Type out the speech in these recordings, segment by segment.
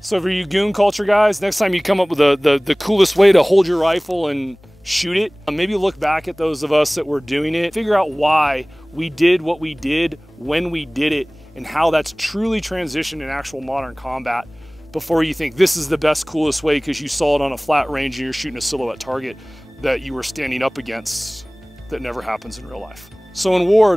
So for you goon culture guys, next time you come up with the, the, the coolest way to hold your rifle and shoot it, uh, maybe look back at those of us that were doing it, figure out why we did what we did when we did it and how that's truly transitioned in actual modern combat before you think this is the best, coolest way because you saw it on a flat range and you're shooting a silhouette target that you were standing up against that never happens in real life. So in war,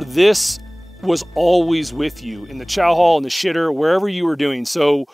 this was always with you in the chow hall, in the shitter, wherever you were doing. So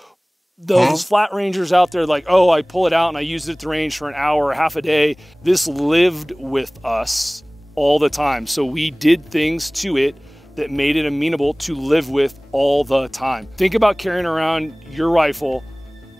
those flat rangers out there like, oh, I pull it out and I use it at the range for an hour or half a day. This lived with us all the time. So we did things to it that made it amenable to live with all the time. Think about carrying around your rifle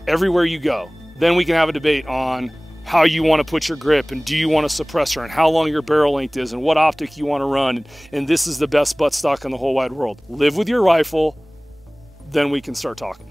everywhere you go. Then we can have a debate on how you want to put your grip and do you want a suppressor and how long your barrel length is and what optic you want to run. And this is the best buttstock in the whole wide world. Live with your rifle, then we can start talking.